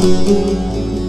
Música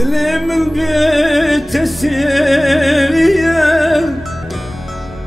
Dilimin bir tesiriye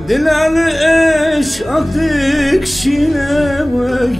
Dilalı eş attık şine vay.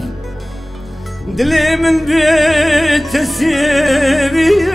Dilimin bir tesiriye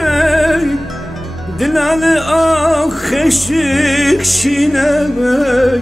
Dilalı ah eşik şine vay.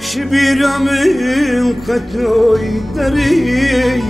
Şibiramın katloy deri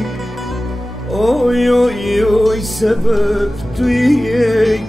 Oy oy oy sebep tuyey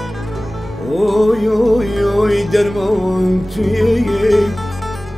Oy oy oy derman tüye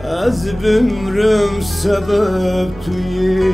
Az bümrüm sebep tüye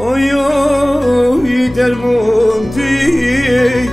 Oy oy derman tüye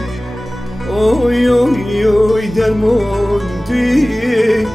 Oy oy oy derman tüye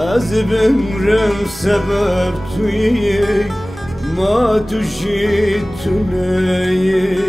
Az bümrüm sebep tüye Ma tuşi tüleye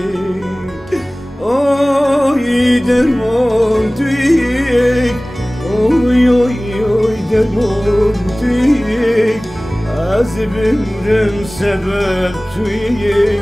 Bimrim sebep tüyek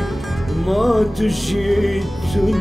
Ma tüşitüney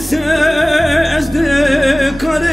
Edibese ezdi karı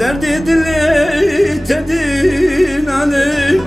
Derdi dili tedin alim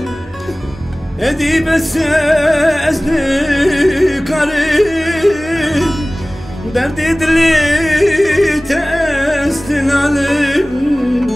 Edibese ezdi karı Derdi dili testin alim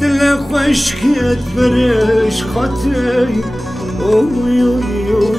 Dile hoşket veriş katı Oy oy oy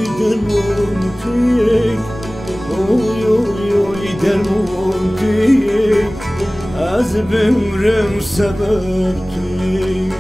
Az bümrüm sebep tüyek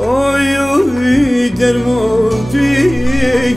Oy oy derman tüyek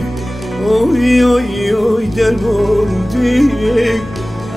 Oy oy oy derman tüyek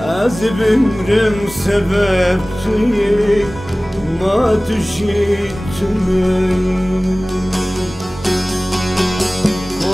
Az bümrüm sebep tüyek Ma tüşitüney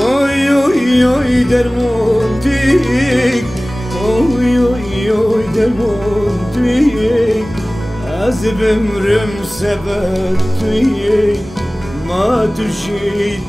Oy oy oy derman tüyek Oy oy oy tüyek Az bümrüm sebep tüyek Ma tüşitüney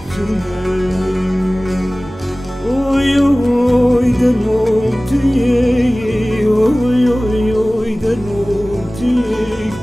Oy oy derman tüyek Oy oy oy derman tüyek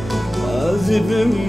Az bümrüm